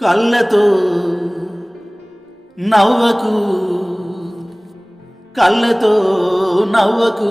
కళ్ళతో నవ్వకు కళ్ళతో నవ్వకు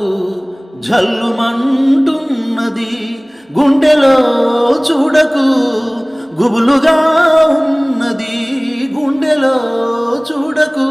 జల్లుమంటున్నది గుండెలో చూడకు గుబులుగా ఉన్నది గుండెలో చూడకు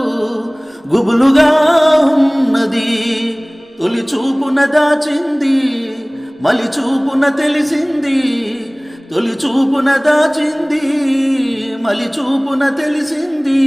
గుబులుగా ఉన్నది తొలి చూపున దాచింది మలి చూపున తెలిసింది తొలి చూపున దాచింది. మలి చూపున తెలిసింది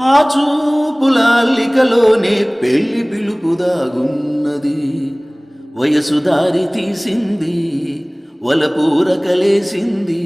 ఆ చూపుల అల్లికలోనే పెళ్ళి పిలుపు దాగున్నది. వయసు దారి తీసింది వలపూరకలేసింది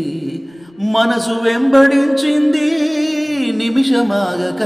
మనసు వెంబడించింది నిమిషమాగక.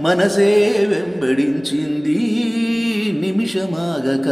మనసే వెంబడించింది నిమిషమాగక.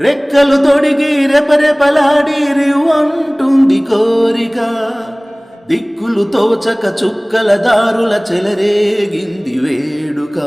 రెక్కలు తొడిగి రెపరెపలాడి అంటుంది కోరిక. దిక్కులు తోచక చుక్కల దారుల చెలరేగింది వేడుక.